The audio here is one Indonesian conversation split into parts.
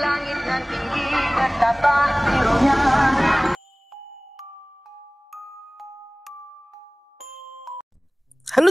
Halo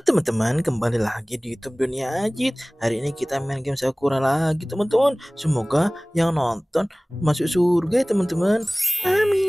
teman-teman, kembali lagi di YouTube Dunia Ajit. Hari ini kita main game Sakura lagi teman-teman. Semoga yang nonton masuk surga ya teman-teman. Amin.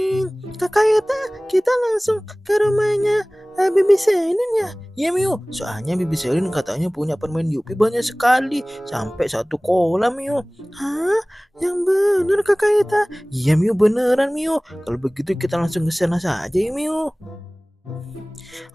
Kakak Yota, kita langsung ke rumahnya uh, Bibi Selin ya. Ya Mio, soalnya Bibi Selin katanya punya permen Yupi banyak sekali. Sampai satu kolam Mio. Hah? Yang bener kakak Yota? Iya Mio, beneran Mio. Kalau begitu kita langsung ke sana saja ya Mio.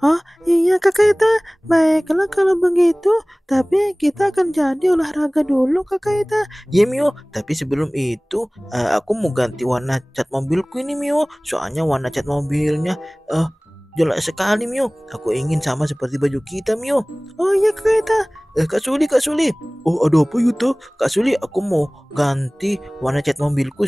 Oh iya kakak Ita, baiklah kalau begitu, tapi kita akan jadi olahraga dulu kakak Ita. Ya Mio, tapi sebelum itu eh, aku mau ganti warna cat mobilku ini Mio, soalnya warna cat mobilnya eh jelek sekali Mio. Aku ingin sama seperti baju kita Mio. Oh iya kakak Ita, eh Kak Suli Kak Suli. Oh ada apa Yuto? Kak Suli aku mau ganti warna cat mobilku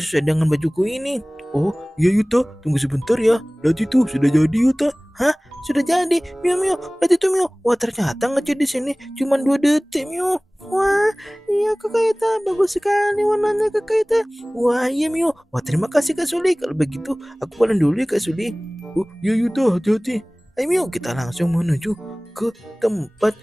sesuai dengan bajuku ini. Oh iya Yuta, tunggu sebentar ya. Lihat itu sudah jadi Yuta. Hah? Sudah jadi? Mio Mio, lihat itu Mio. Wah ternyata ngecek di sini cuma dua detik Mio. Wah, iya kakak Yuta, bagus sekali warnanya kakak Yuta. Wah iya Mio. Wah terima kasih Kak Suli. Kalau begitu aku pulang dulu ya Kak Suli. Oh iya Yuta, hati-hati. Ayo Mio, kita langsung menuju ke tempat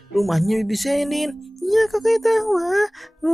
rumahnya Bibi Selin. Iya kakak Yuta, wah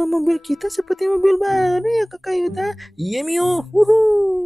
mobil kita seperti mobil baru ya kakak Yuta. Iya Mio. Wuhu.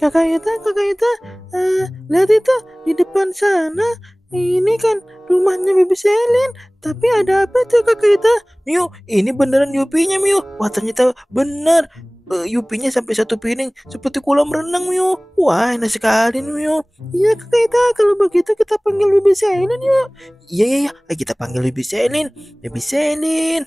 Kakak Yuta, kakak Yuta, eh, lihat itu di depan sana. Ini kan rumahnya Bibi Selin. Tapi ada apa tuh kakak Yuta? Mio, ini beneran Yupinya Mio. Wah ternyata bener. Eh, Yupinya sampai satu piring seperti kolam renang Mio. Wah enak sekali nih Mio. Iya Yuta, kalau begitu kita panggil Bibi Selin yuk. Iya iya iya, kita panggil Bibi Selin. Bibi Selin.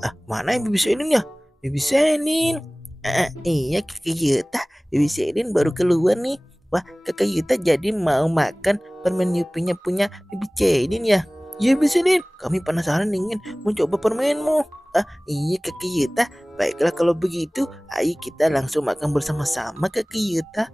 Ah mana yang Bibi Selin ya? Bibi Selin. Ah, iya kakak Yuta, Bibi Selin baru keluar nih. Wah, kakak Yuta jadi mau makan permen Yupinya punya Bibi Selin ya? Iya Bibi Selin, kami penasaran ingin mencoba permenmu. Ah, iya kakak Yuta. Baiklah kalau begitu, ayo kita langsung makan bersama-sama kakak Yuta.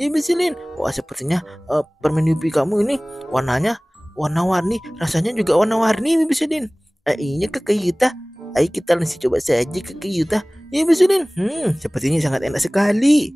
Ya Bibi Selin, wah sepertinya eh, permen Yupi kamu ini warnanya warna-warni, rasanya juga warna-warni Bibi Selin. Ah, iya kakak Yuta, ayo kita langsung coba saja kakak Yuta. Ya Bibi Selin, hmm, sepertinya sangat enak sekali.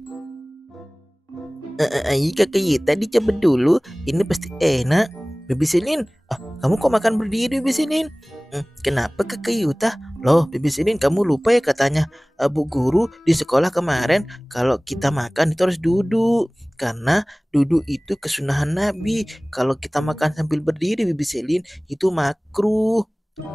Eh, eh, Ayo kakak Yuta dicoba dulu, ini pasti enak. Bibi Selin, ah, kamu kok makan berdiri Bibi Selin? Hmm, kenapa kakak Yuta? Loh, Bibi Selin kamu lupa ya katanya eh, Bu Guru di sekolah kemarin kalau kita makan itu harus duduk. Karena duduk itu kesunahan Nabi. Kalau kita makan sambil berdiri Bibi Selin itu makruh.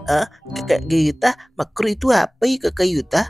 Ah, kakak Yuta, makruh itu apa ya kakak Yuta?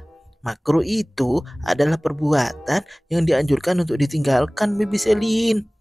Makruh itu adalah perbuatan yang dianjurkan untuk ditinggalkan Bibi Selin.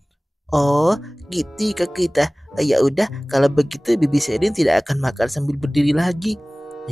Oh, gitu kakak kita. Ya udah, kalau begitu Bibi Selin tidak akan makan sambil berdiri lagi.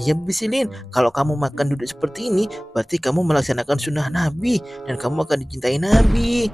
Ya Bibi Selin, kalau kamu makan duduk seperti ini, berarti kamu melaksanakan sunnah Nabi dan kamu akan dicintai Nabi.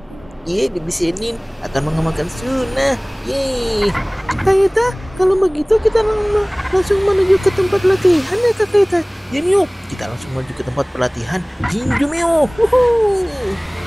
Iya, Bibi Selin akan mengamalkan sunnah. Yeay. Kakak Ita, kalau begitu kita lang- langsung menuju ke tempat latihan ya Kakak Ita. Ya Mio, kita langsung menuju ke tempat pelatihan tinju Mio. Wuhu.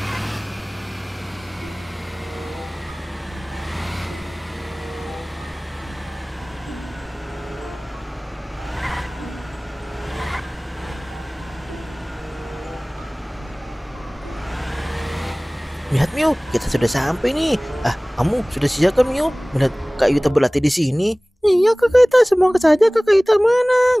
Lihat Mio, kita sudah sampai nih. Ah, kamu sudah siap kan Mio? Melihat Kak Yuta berlatih di sini? Iya Kakak Yuta, semoga saja Kakak Yuta menang.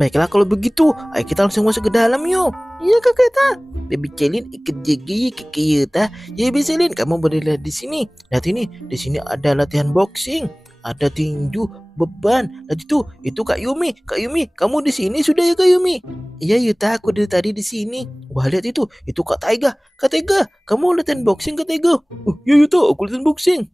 Baiklah kalau begitu, ayo kita langsung masuk ke dalam Mio. Iya Kakak Yuta. Baby Celin ikut ya Kakak Yuta. Ya Celin, kamu boleh lihat di sini. Lihat ini, di sini ada latihan boxing. Ada tinju, beban. Lihat itu, itu Kak Yumi. Kak Yumi, kamu di sini sudah ya Kak Yumi? Iya Yuta, aku dari tadi di sini. Wah lihat itu, itu Kak Taiga. Kak Taiga, kamu latihan boxing Kak Taiga? Oh iya Yuta, aku latihan boxing.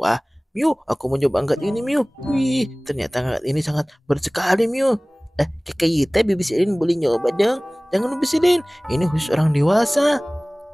Wah, Miu, aku mau coba angkat ini Miu. Wih, ternyata angkat ini sangat berat sekali Miu. Eh, Kakak Yuta, Bibi Selin boleh nyoba dong. Jangan Bibi Selin, ini khusus orang dewasa.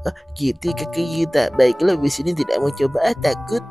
Ah, gitu Kakak Yuta. Baiklah, Bibi Selin tidak mau coba, ah, takut.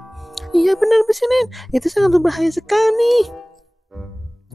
iya benar Biselin. Itu sangat berbahaya sekali.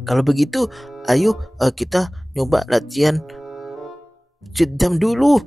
Kalau begitu, ayo eh, kita nyoba latihan jam dulu.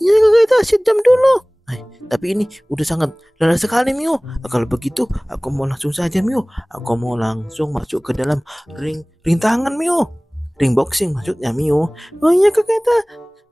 Iya kakak Ita, jam dulu. Ay, tapi ini udah sangat lelah sekali Mio. Kalau begitu, aku mau langsung saja Mio. Aku mau langsung masuk ke dalam ring rintangan Mio. Ring boxing maksudnya Mio. Oh iya kakak Ita,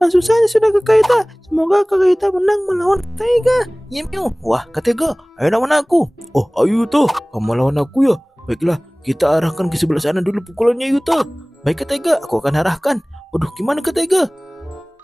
langsung saja sudah kakak Ita. Semoga kakak Ita menang melawan Tega. Iya Mio. Wah Katega, ayo lawan aku. Oh ayo tuh, kamu lawan aku ya. Baiklah, kita arahkan ke sebelah sana dulu pukulannya Yuta. Baik Katega, aku akan arahkan. Waduh, gimana Katega?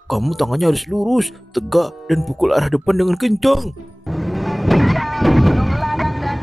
Kamu tangannya harus lurus, tegak, dan pukul arah depan dengan kencang. Gunung ladang dan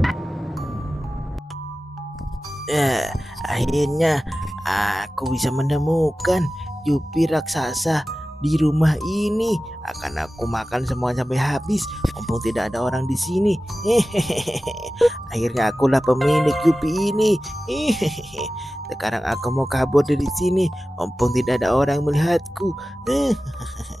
aku bisa menemukan Yupi raksasa di rumah ini. Akan aku makan semua sampai habis, mumpung tidak ada orang di sini. Hehehe. Akhirnya akulah pemilik Yupi ini. Hehehe. Sekarang aku mau kabur dari sini, mumpung tidak ada orang melihatku. Eh,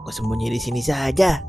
aku sembunyi di sini saja.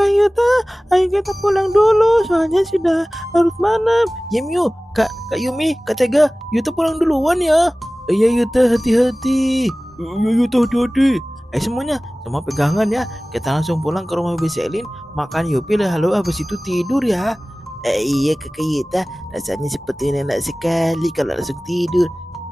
Ayo ta, ayo kita pulang dulu, soalnya sudah larut malam. Miu, Kak, Kak Yumi, Kak Tega, Yuta pulang duluan ya. Iya Yuta, hati-hati. Iya Yuta, hati-hati. Eh semuanya, semua pegangan ya. Kita langsung pulang ke rumah Beselin, makan Yupi lalu habis itu tidur ya. Eh, iya kakak Yuta, rasanya seperti enak sekali kalau langsung tidur.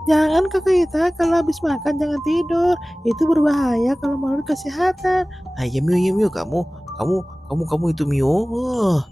Jangan kakak Ita, kalau habis makan jangan tidur. Itu berbahaya kalau menurut kesehatan. Ayo Miu, Miu, Miu, kamu, kamu, kamu, kamu itu Miu. Wah.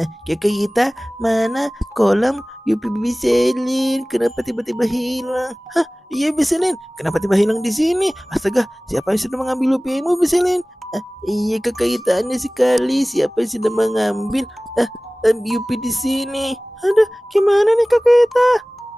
Eh, kakak Ita, mana kolam Yupi Biselin? Kenapa tiba-tiba hilang? Hah, iya Biselin. Kenapa tiba hilang di sini? Astaga, siapa yang sudah mengambil Yupimu Biselin? Ah, iya kakak Ita, aneh sekali. Siapa yang sudah mengambil ah, Yupi di sini? Aduh, gimana nih kakak Ita?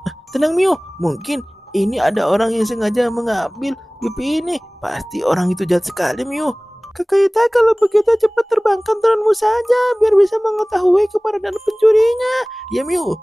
Ah, Tenang Mio, mungkin ini ada orang yang sengaja mengambil Yupi ini. Pasti orang itu jahat sekali Mio. Kakak Ita kalau begitu cepat terbangkan turunmu saja biar bisa mengetahui keberadaan pencurinya. Ya Mio.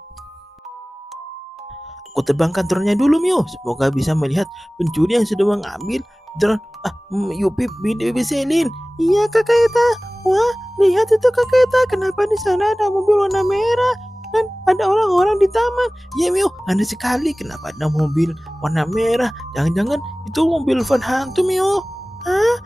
Aku terbangkan turunnya dulu Mio. Semoga bisa melihat pencuri yang sudah mengambil drone ah, Yupi Bibi Selin. Iya kakak Ita. Wah, lihat itu kakak Ita. Kenapa di sana ada mobil warna merah? dan ada orang-orang di taman. Ya Mio, aneh sekali kenapa ada mobil warna merah. Jangan-jangan itu mobil van hantu Mio. Hah?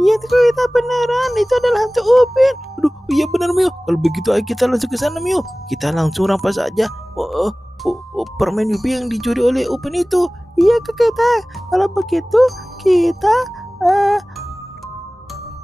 Iya itu kita beneran. Itu adalah hantu Upin. Aduh, iya benar Mio. Kalau begitu ayo kita langsung ke sana Mio. Kita langsung rampas saja. Oh, oh, oh, oh, permen Yupi yang dicuri oleh Upin itu. Iya kita. Kalau begitu kita eh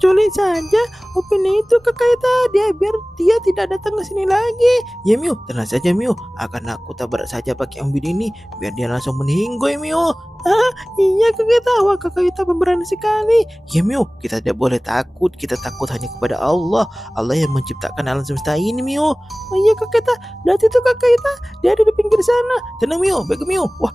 culik saja Upin itu ke kita dia biar dia tidak datang ke sini lagi. Ya Miu, tenang saja Miu. Akan aku tabrak saja pakai ambil ini biar dia langsung meninggoy Miu. Ah, iya kakak. Wah kakak kita pemberani sekali. Ya Miu, kita tidak boleh takut. Kita takut hanya kepada Allah. Allah yang menciptakan alam semesta ini Miu. Oh iya kakak kita. Lihat itu kakak kita. Dia ada di pinggir sana. Tenang Miu, baik Miu. Wah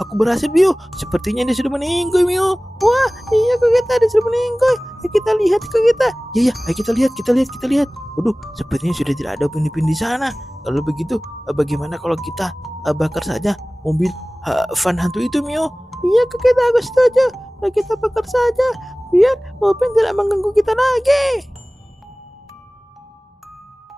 aku berhasil Miu. Sepertinya dia sudah meninggoy Miu. Wah iya kakak kita dia sudah meninggoy. Ayo kita lihat kakak kita. Ya ya, ayo kita lihat, kita lihat, kita lihat. Waduh, sepertinya sudah tidak ada upin-upin di sana. Kalau begitu, eh, bagaimana kalau kita eh, bakar saja mobil eh, van hantu itu, Mio? Iya, kita aku setuju. Kita bakar saja, biar Upin tidak mengganggu kita lagi.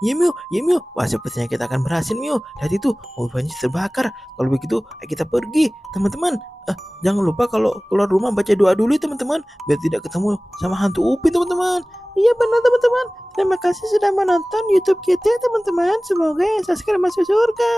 Ya Mio, ya Mio. Wah sepertinya kita akan berhasil Mio. Lihat itu, mobilnya terbakar. Kalau begitu, ayo kita pergi. Teman-teman, eh, jangan lupa kalau keluar rumah baca doa dulu ya teman-teman. Biar tidak ketemu sama hantu Upin teman-teman. Iya benar teman-teman. Terima kasih sudah menonton YouTube kita teman-teman. Semoga yang subscribe masuk surga.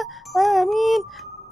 Amin.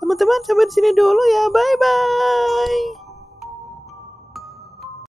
Teman-teman sampai di sini dulu ya. Bye bye.